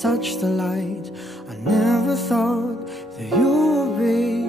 touch the light. I never thought that you would be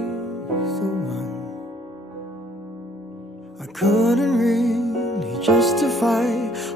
the one. I couldn't really justify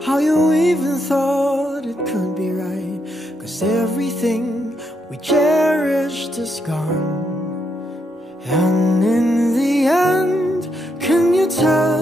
how you even thought it could be right. Cause everything we cherished is gone. And in the end, can you tell?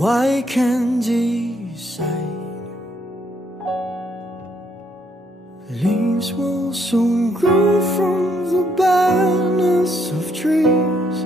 Why can't decide Leaves will soon grow from the balance of trees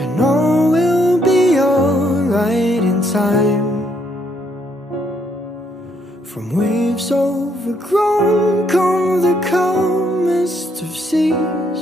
And all will be alright in time. From waves overgrown come the calmest of seas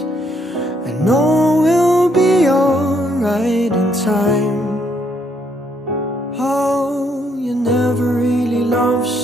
And all will be alright in time.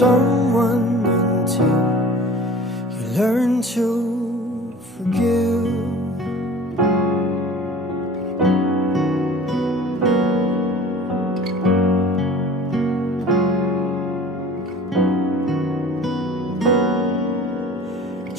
someone until you learn to forgive.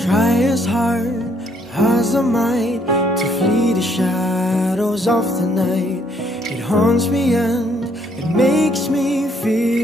Try as hard as I might to flee the shadows of the night. It haunts me and it makes me feel.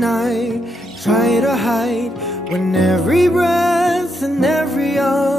night, try to hide when every breath and every hour.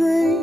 dream.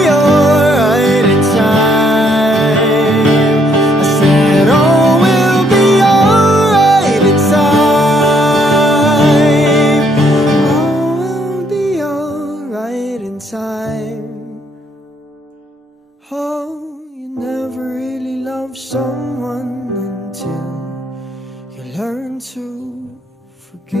to forgive.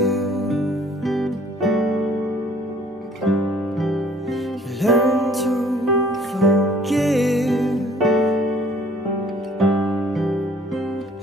You learn to forgive.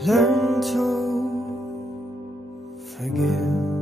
Learn to forgive.